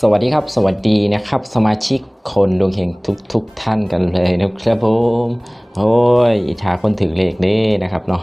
สวัสดีครับ สวัสดีนะครับ สมาชิกคนดวงเฮงทุกทุกท่านกันเลยนะครับผมโอ้ยอิจฉาคนถือเลขเด้นะครับเนาะ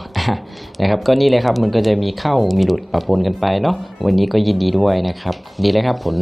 นะครับก็นี่เลยครับมันก็จะมีเข้ามีหลุดปะปนกันไปเนาะวันนี้ก็ยินดีด้วยนะครับ ดีเลยครับผล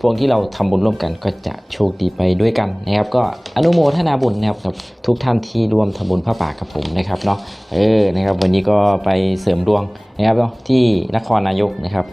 พวงที่เราทำบุญร่วมกันก็จะโชคดีไปด้วยกันนะครับ ก็อนุโมทนาบุญนะครับกับทุกท่านที่ร่วมทำบุญพระป่ากับผมนะครับเนาะเออนะครับ วันนี้ก็ไปเสริมดวงนะครับเนาะที่นครนายกนะครับ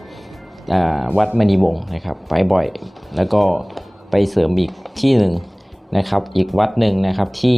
วัดมณีวงศ์นะครับไปบ่อย แล้วก็ไปเสริมอีกที่หนึ่งนะครับ อีกวัดหนึ่งนะครับที่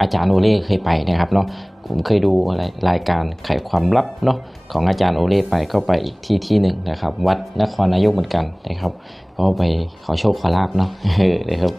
อาจารย์โอเล่เคยไปนะครับเนาะผมเคยดูอะไรรายการไขความลับเนาะของอาจารย์โอเล่ไปก็ไปอีกที่ที่หนึ่งนะครับ วัดนครนายกเหมือนกันนะครับก็ไปขอโชคขอลาบเนาะเนะครับ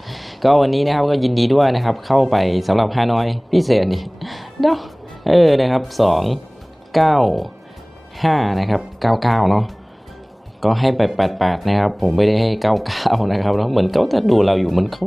ก็วันนี้นะครับก็ยินดีด้วยนะครับ เข้าไปสำหรับฮานอยพิเศษนี่เนาะเออนะครับสองเก้าห้านะครับเก้าเก้าเนาะ ก็ให้ไป88นะครับ ผมไม่ได้ให้ 99 นะครับแล้วเหมือนเขาจะดูเราอยู่เหมือนเขา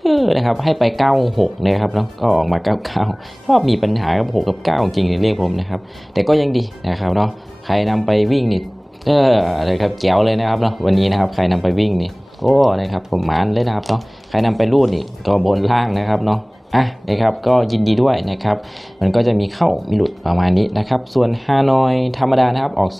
เออนะครับให้ไป 96 นะครับเนาะก็ออกมา 99 ชอบมีปัญหากับ6กับ 9 จริงๆในเรียกผมนะครับ แต่ก็ยังดีนะครับเนาะใครนำไปวิ่งนี่เออนะครับแจ๋วเลยนะครับเนาะวันนี้นะครับใครนำไปวิ่งนี่โอ้นะครับผมหมานเลยนะครับเนาะใครนำไปรูดนี่ก็บนล่างนะครับเนาะอะนะครับก็ยินดีด้วยนะครับ มันก็จะมีเข้ามีหลุดประมาณนี้นะครับ ส่วนฮานอยธรรมดานะครับออก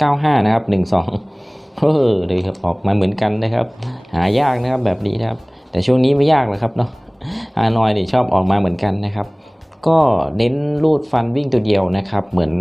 95 นะครับ 12เออเลยครับออกมาเหมือนกันนะครับ หายากนะครับแบบนี้นะครับ แต่ช่วงนี้ไม่ยากหรอกครับเนาะฮานอยนี่ชอบออกมาเหมือนกันนะครับ ก็เน้นรูดฟันวิ่งตัวเดียวนะครับ เหมือน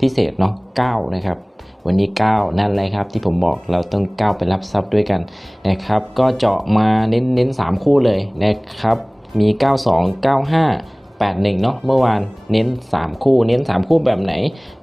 พิเศษเนาะ9นะครับวันนี้ 9 นั่นเลยครับที่ผมบอกเราต้อง9ไปรับทรัพย์ด้วยกันนะครับ ก็เจาะมาเน้นเน้น3คู่เลยนะครับ มี 92 95 81เนาะเมื่อวานเน้น 3 คู่เน้น 3 คู่แบบไหน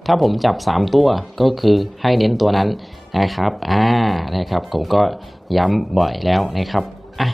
ถ้าผมจับ 3 ตัวก็คือให้เน้นตัวนั้นนะครับอ่านะครับผมก็ย้ำบ่อยแล้วนะครับอะ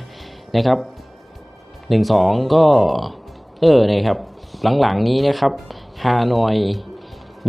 นะครับ1 2 ก็เออนะครับหลังๆนี้นะครับฮานอย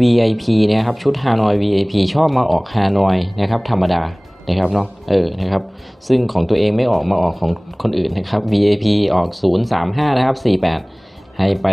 VIP นะครับชุดฮานอย VIP ชอบมาออกฮานอยนะครับธรรมดานะครับเนาะเออนะครับซึ่งของตัวเองไม่ออกมาออกของคนอื่นนะครับ VIP ออก 035 นะครับ 48 ให้ไป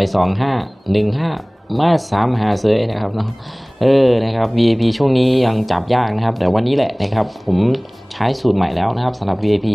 25 15 มา3หาเซยนะครับเนาะเออนะครับ VIP ช่วงนี้ยังจับยากนะครับ แต่วันนี้แหละนะครับผมใช้สูตรใหม่แล้วนะครับสำหรับ VIP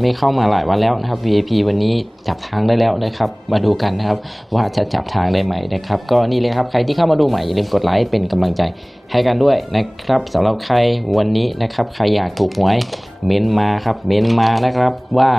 ไม่เข้ามาหลายวันแล้วนะครับ VIP วันนี้จับทางได้แล้วนะครับ มาดูกันนะครับ ว่าจะจับทางได้ไหมนะครับ ก็นี่เลยครับใครที่เข้ามาดูใหม่อย่าลืมกดไลค์เป็นกำลังใจให้กันด้วยนะครับสำหรับใครวันนี้นะครับใครอยากถูกหวยเม้นมาครับเม้นมานะครับว่า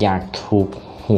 อยากถูก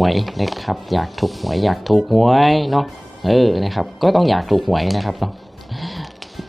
วยนะครับ อยากถูกหวย อยากถูกหวยเนาะเออนะครับ ก็ต้องอยากถูกหวยนะครับเนาะ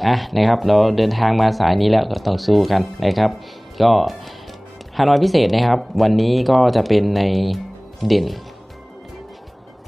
อะนะครับ เราเดินทางมาสายนี้แล้วก็ต้องสู้กันนะครับ ก็ฮานอยพิเศษนะครับ วันนี้ก็จะเป็นในเด่น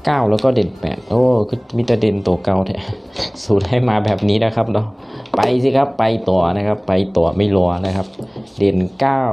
9แล้วก็เด่น8โอ้คือมีแต่เด่นตัวเก่าแท้สูตรให้มาแบบนี้นะครับเนาะไปสิครับไปต่อนะครับ ไปต่อไม่รอนะครับ เด่น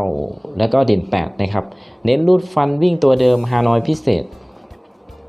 9แล้วก็เด่น8นะครับ เน้นรูดฟันวิ่งตัวเดิมฮานอยพิเศษ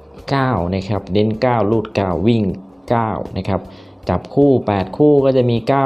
9นะครับ เน้น9รูด9วิ่ง9นะครับ จับคู่8คู่ก็จะมี9 2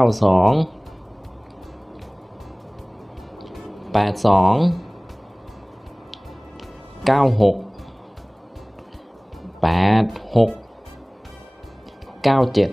8 2 9 6 8 6 9 7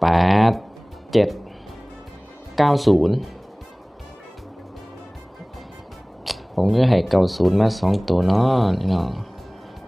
8 7 9 0 ผมก็ให้เก่าศูนย์มาสองตัวเนาะนี่เนาะ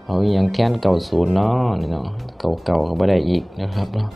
เอาอย่างแทนเก่าศูนย์เนาะนี่เนาะเก่าเก่าก็ไม่ได้อีกนะครับเนาะ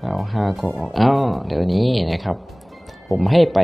เอาห้าก็ออกอ้าวเดี๋ยวนี้นะครับ ผมให้ไป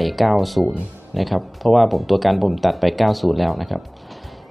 90 นะครับ เพราะว่าผมตัวการผมตัดไป 90 แล้วนะครับ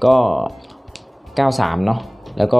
ก็ 93 เนาะแล้วก็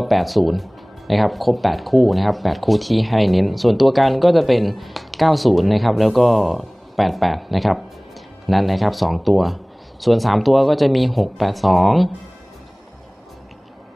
80 นะครับ ครบ 8 คู่นะครับ 8 คู่ที่ให้เน้น ส่วนตัวการก็จะเป็น 90 นะครับ แล้วก็ 88 นะครับ นั่นนะครับ 2 ตัว ส่วน 3 ตัวก็จะมี 682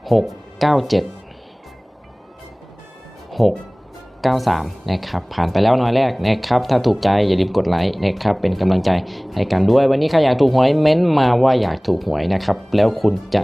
697 6 93 นะครับ ผ่านไปแล้วน้อยแรกนะครับ ถ้าถูกใจอย่าลืมกดไลค์นะครับ เป็นกำลังใจให้กันด้วย วันนี้ใครอยากถูกหวยเม้นมาว่าอยากถูกหวยนะครับ แล้วคุณจะ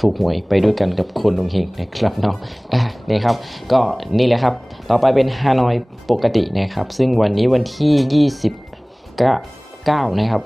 ถูกหวยไปด้วยกันกับคนดวงเฮงนะครับเนาะอะนี่ครับ ก็นี่แหละครับ ต่อไปเป็นฮานอยปกตินะครับ ซึ่งวันนี้วันที่ 29 นะครับ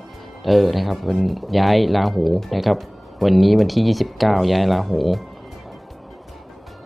เออนะครับวันย้ายราหูนะครับ วันนี้วันที่ 29 ย้ายราหู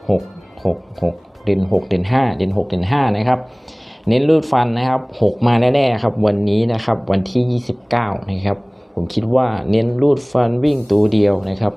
6 6 6เด่น6เด่น5เด่น6เด่น5นะครับเน้นรูดฟันนะครับ 6 มาแน่ๆครับ วันนี้นะครับวันที่ 29 นะครับ ผมคิดว่าเน้นรูดฟันวิ่งตัวเดียวนะครับ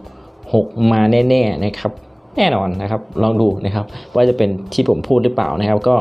6 มาแน่ๆนะครับ แน่นอนนะครับ ลองดูนะครับ ว่าจะเป็นที่ผมพูดหรือเปล่านะครับ ก็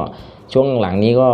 ช่วงหลังนี้ก็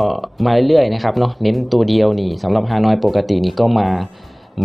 มาเรื่อยๆนะครับเนาะเน้นตัวเดียวนี่สำหรับฮานอยปกตินี่ก็มา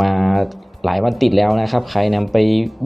มาหลายวันติดแล้วนะครับ ใครนำไป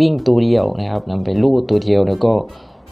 วิ่งตัวเดียวนะครับนำไปลู่ตัวเดียวแล้วก็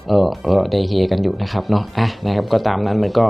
เออเออได้เฮกันอยู่นะครับเนาะอะนะครับก็ตามนั้นมันก็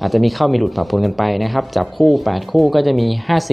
อาจจะมีเข้ามีหลุดปะปนกันไปนะครับ จับคู่ 8 คู่ก็จะมี 5 4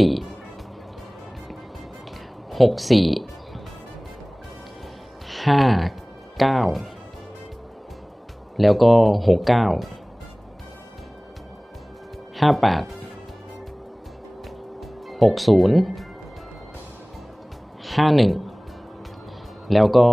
6 4 5 9 แล้วก็ 6 9 5 8 6 0 51 แล้วก็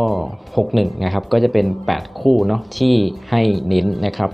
61 นะครับ ก็จะเป็น 8 คู่เนาะที่ให้เน้นนะครับ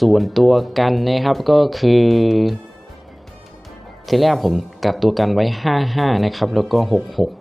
ส่วนตัวกันนะครับก็คือทีแรกผมกัดตัวกันไว้ 55 นะครับ แล้วก็ 66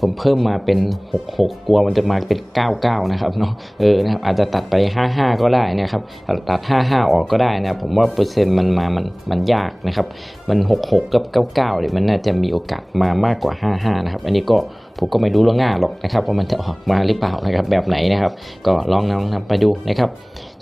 ผมเพิ่มมาเป็น 66 กลัวมันจะมาเป็น 99 นะครับเนาะเออนะครับอาจจะตัดไป 55 ก็ได้นะครับตัด 55 ออกก็ได้นะผมว่าเปอร์เซ็นต์มันมามันมันยากนะครับมัน 66 กับ 99เดี๋ยวมันน่าจะมีโอกาสมามากกว่า 55 นะครับ อันนี้ก็ผมก็ไม่รู้ล่วงหน้าหรอกนะครับว่ามันจะออกมาหรือเปล่านะครับแบบไหนนะครับ ก็ลองนำนำไปดูนะครับ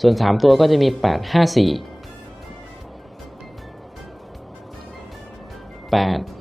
ส่วน 3 ตัวก็จะมี 8 5 4 8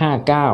ห้าเก้า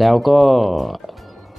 แล้วก็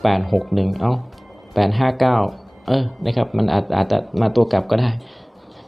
แปดหกหนึ่งเอ้าแปดห้าเก้าเออ นะครับ มันอาจอาจจะมาตัวกลับก็ได้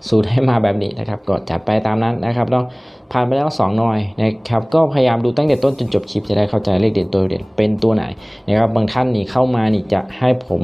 สูตรให้มาแบบนี้นะครับก็จัดไปตามนั้นนะครับเนาะผ่านไปแล้ว 2 หน่อยนะครับก็พยายามดูตั้งแต่ต้นจนจบคลิปจะได้เข้าใจเลขเด่นตัวเด่นเป็นตัวไหนนะครับบางท่านนี่เข้ามานี่จะให้ผม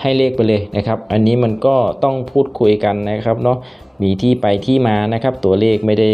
ให้เลขไปเลยนะครับ อันนี้มันก็ต้องพูดคุยกันนะครับเนาะมีที่ไปที่มานะครับ ตัวเลขไม่ได้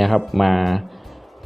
นะครับมา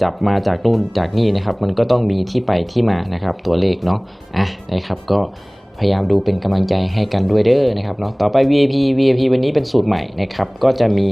จับมาจากนู่นจากนี่นะครับ มันก็ต้องมีที่ไปที่มานะครับ ตัวเลขเนาะอะนะครับก็พยายามดูเป็นกำลังใจให้กันด้วยเด้อนะครับเนาะต่อไป VIP VIP วันนี้เป็นสูตรใหม่นะครับก็จะมี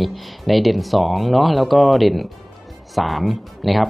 ในเด่น2เนาะแล้วก็เด่น 3 นะครับ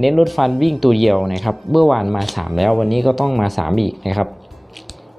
เน้นลดฟันวิ่งตัวเดียวนะครับเมื่อวานมา 3 แล้ววันนี้ก็ต้องมา 3 อีกนะครับ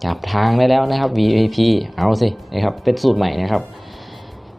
จับทางได้แล้วนะครับ VIP เอาสินะครับเป็นสูตรใหม่นะครับ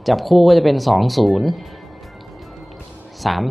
จับคู่ก็จะเป็น 2 3 0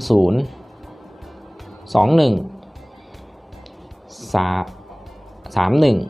2 1 3 1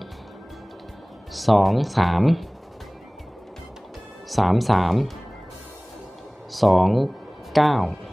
2 3 3 3 2 9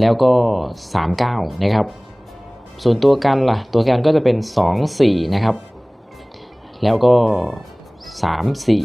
แล้วก็ 39 นะครับ ส่วนตัวกันล่ะ ตัวกันก็จะเป็น 2 4 นะครับ แล้วก็ 3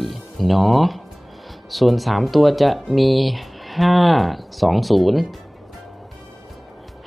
4 เนาะ ส่วน 3 ตัวจะมี 5 2 0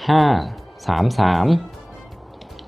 5 3 3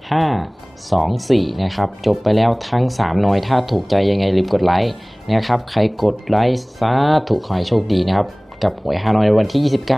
5 2 4 นะครับ จบไปแล้วทั้ง3น้อย ถ้าถูกใจยังไงรีบกดไลค์นะครับ ใครกดไลค์สาถูกขอให้โชคดีนะครับ กับหวยฮานอยในวันที่ 29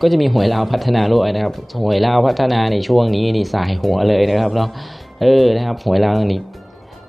ก็จะมีหวยลาวพัฒนาด้วยนะครับ หวยลาวพัฒนาในช่วงนี้นี่สายหัวเลยนะครับเนาะ เออ นะครับ หวยลาวนี่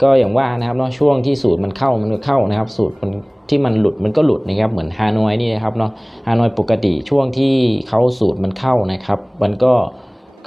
ก็อย่างว่านะครับเนาะ ช่วงที่สูตรมันเข้ามันก็เข้านะครับ สูตรมัน ที่มันหลุดมันก็หลุดนะครับเหมือนฮานอยนี่นะครับเนาะฮานอยปกติช่วงที่เขาสูตรมันเข้านะครับ มันก็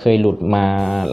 เคยหลุดมา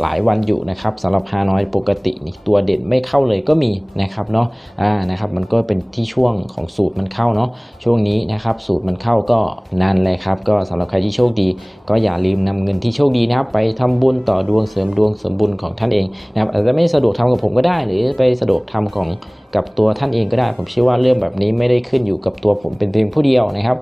หลายวันอยู่นะครับสำหรับฮานอยปกตินี่ตัวเด่นไม่เข้าเลยก็มีนะครับเนาะอ่านะครับมันก็เป็นที่ช่วงของสูตรมันเข้าเนาะช่วงนี้นะครับสูตรมันเข้าก็นั่นเลยครับก็สำหรับใครที่โชคดี ก็อย่าลืมนำเงินที่โชคดีนะครับไปทำบุญต่อดวงเสริมดวงเสริมบุญของท่านเองนะครับอาจจะไม่สะดวกทำกับผมก็ได้ หรือไปสะดวกทำของกับตัวท่านเองก็ได้ ผมเชื่อว่าเรื่องแบบนี้ไม่ได้ขึ้นอยู่กับตัวผมเป็นเพียงผู้เดียวนะครับ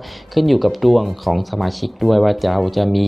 ขึ้นอยู่กับดวงของสมาชิกด้วยว่าจะจะมี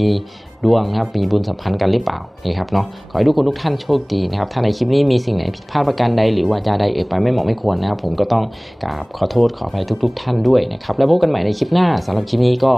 ดวงนะครับมีบุญสัมพันธ์กันหรือเปล่านี่ครับเนาะขอให้ทุกคนทุกท่านโชคดีนะครับถ้าในคลิปนี้มีสิ่งไหนผิดพลาดประการใดหรือว่าจาใดเอ่ยไปไม่เหมาะไม่ควรนะครับผมก็ต้องกราบขอโทษขออภัยทุก ๆท่านด้วยนะครับแล้วพบกันใหม่ในคลิปหน้าสำหรับคลิปนี้ก็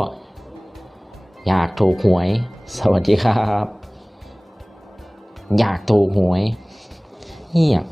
อยากถูกหวย สวัสดีครับ อยากถูกหวยเหี้ยง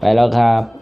ไปแล้วครับ